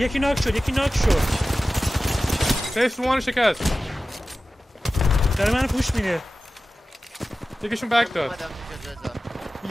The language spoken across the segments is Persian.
یکی knock شد یکی knock شد. safe رو شکست. داره من push میده یکیشون back داد.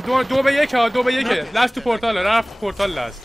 دو, دو به یک ها دو به یکه last تو پورتاله رفت portal last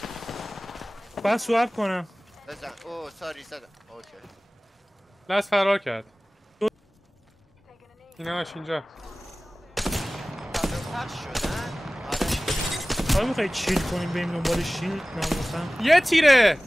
باید swap کنم. بزن اوه sorry زدم okay. last فرار کرد. ایناش اینجا. آره. آیا میخوایی چیل کنیم بریم دنبال شیل ناموسم یه تیره!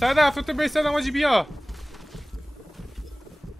صد هفتاد تا بیست دادم آجی بیا.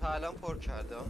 تا الان پر کردم.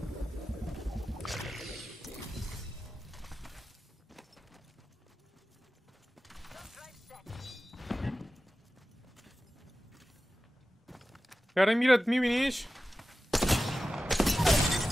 داره میراد میبینیش؟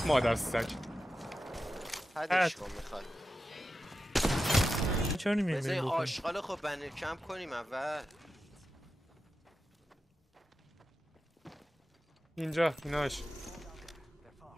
مادر سگ. حدش کن می‌خواد. چرا این بکنیم آشغال خب بنر کم کنیم اول. اینجا ایناش.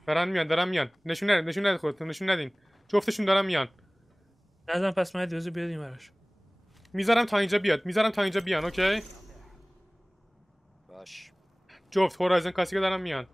دارن میان دارن میان. نشون ندید نشون ندید خودتون نشون ندین. جفتشون دارن میان. نظرم پس من دوزو بیادیم براش. می‌ذارم تا اینجا بیاد می‌ذارم تا اینجا بیان اوکی؟ باش. جفت هورایزن کاسیکا دارن میان.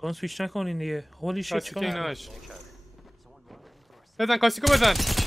کن سویچ نکنین دیگه. هولی کاسیکا چیکار. بزن کاسیکو بزن.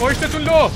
پشتتون لو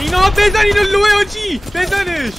اینا بزن اینو لوه آجی بزنش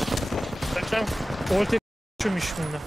داشتم اولت چو میشمونم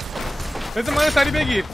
بزن منو سری بگیر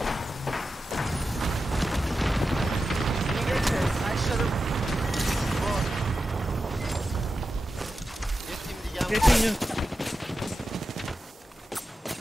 یه تیم دیگه هم یه تیم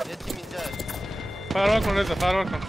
یه تیم اینجا فرار کن رضا فرار کن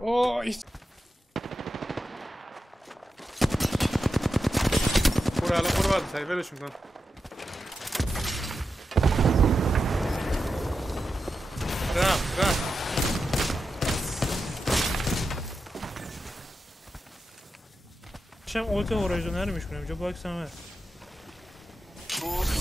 اوه ایش. برو الان برو بعد سری ولشون کن رفت رفت. داشتم اولت هورایزونه رو میشمونم اینجا باکس هم هست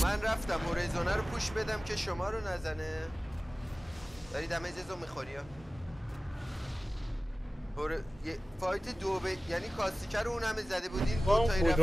من رفتم. هوریزونه رو پوش بدم که شما رو نزنه. داری دمه زیزو می‌خوری ها فایت دو به یعنی کاستیکر رو اون همه زده بودین دو تایی رفت.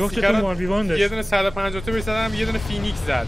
جفتتون رو- وان وان داشت. یه دونه 150 تا بزدم یه دونه فینیکس زد.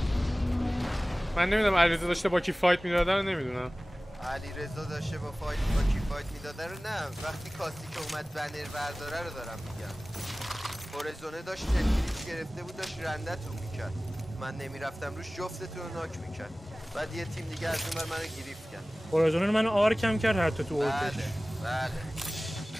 من نمی‌دونم علیرضا داشته با کی فایت می‌دادن رو نمی‌دونم. علی رضا داشته با فایت با کی فایت می‌داده رو نه. وقتی کاستیک اومد بنر برداره رو دارم میگم. هورزونه داشت تلفیریش گرفته بود داشت رندتون می‌کرد. من نمی‌رفتم روش جفتتون رو ناک می‌کرد. بعد یه تیم دیگه از اون بر منو گریفت کرد. هورایزونه رو منو آر کم کرد حتی تو اولتش بله.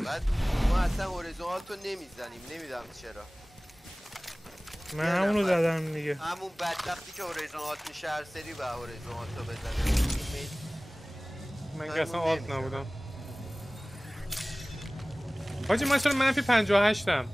بعد ما اصلا هورزونال رو نمی‌زنیم. نمی‌دونم چرا. من همونو. زدم دیگه. همون بدبختی که هورزونال میشه هر سری به هورزونال رو بزنه. من که اصلا آلت نبودم. حاجی من چرا منفی 58 م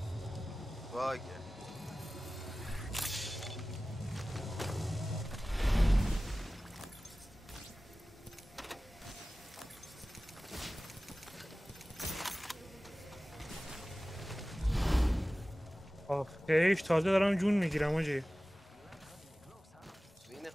آخیش تازه دارم جون می‌گیرم آجی.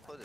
خودت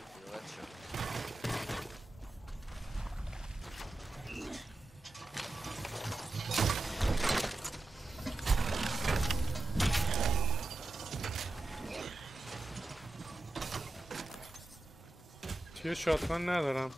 توی شاتگان ندارم.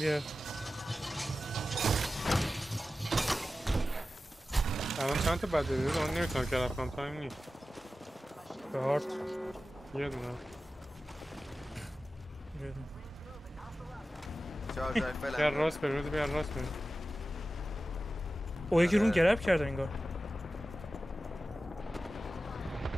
بیا. الان چند تا bat دارید من نمی‌تونم که رفتم time نیست. چهار یه دونه. چهار rifle بیا هم راست بریم بیا راست بریم او یکی رون grab کرده انگار.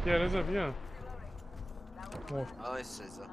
بیا رضا بیا. مرد. nice رضا.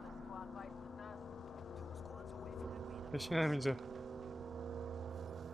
بشین همینجا.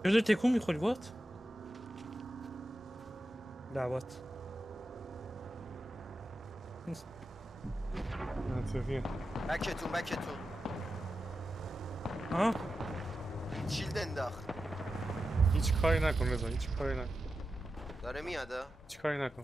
داری تکون می‌خوری؟ وات دعوات Trafiğe. Meketu meketu. Ha? Çilden dah. Hiç kaynak mı Reza? Hiç kaynak. Daremi ya da. Hiç kaynak mı?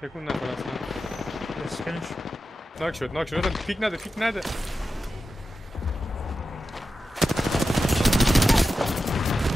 Tekun ne kadar Yes, finish. Knock shot, knock shot. Adam pik nerede? Pik nerede?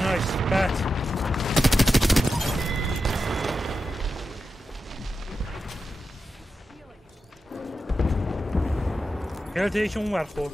Nice, bad. هلت یکی اون ور خورد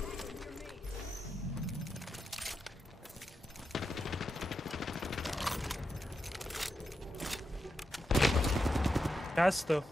دستا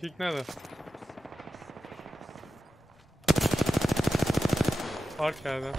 پیک نده پارک کردم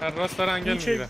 در راست داره انگل می‌گیره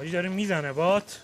حاجی داره می‌زنه بات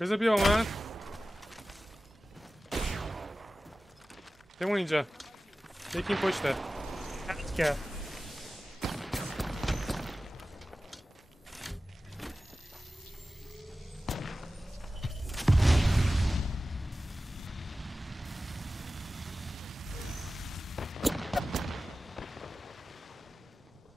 بذار بیا با من بمون اینجا. یکی این پشته کرد.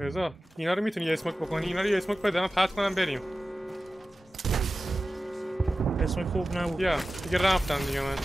رضا اینا رو می‌تونی یه اسموک بکنی؟ اینا رو یه اسموک بده من پرت کنم بریم. اسم خوب نبود. بیا دیگه رفتم دیگه من.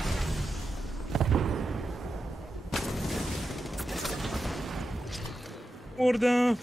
مردم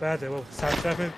بعده بابا سرطرف.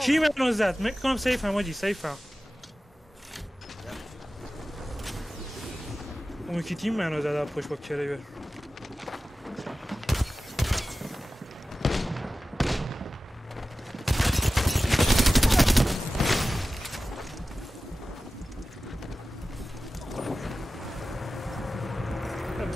کی منو زد؟ من کنم سیف هم آجی سیف هم اون یکی تیم منو زد پشت با کریبر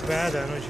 بعدن آجی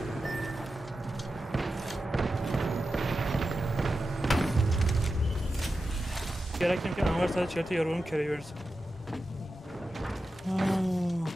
گرکتیم که انور 140 یارو اون کریبر زد آه.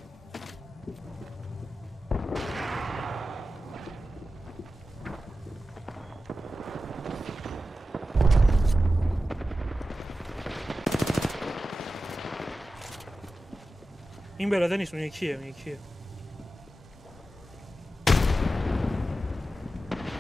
این برادر نیست اون یکیه اون یکیه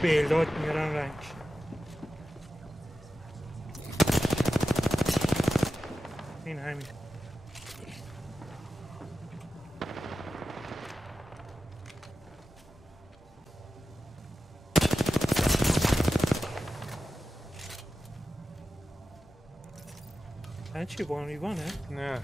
بلداد میارن رنگ این همین. چی با ایوانه؟ نه.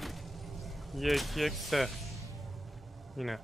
یک یک سه. اینه.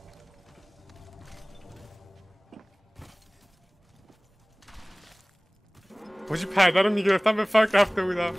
باشی پرده رو می‌گرفتم به فک رفته بودم.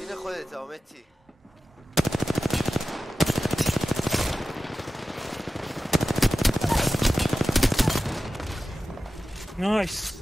این خودت آمتی نایس.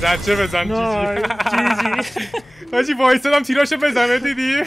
زجه بزن جیجی جیجی باشی وایستادم تیراشو بزنه دیدی؟ آره.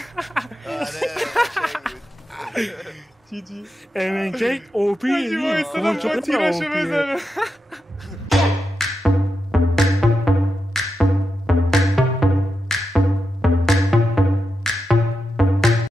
جیجی MNK اوپی باشی وایستادم با تیراشو بزنه.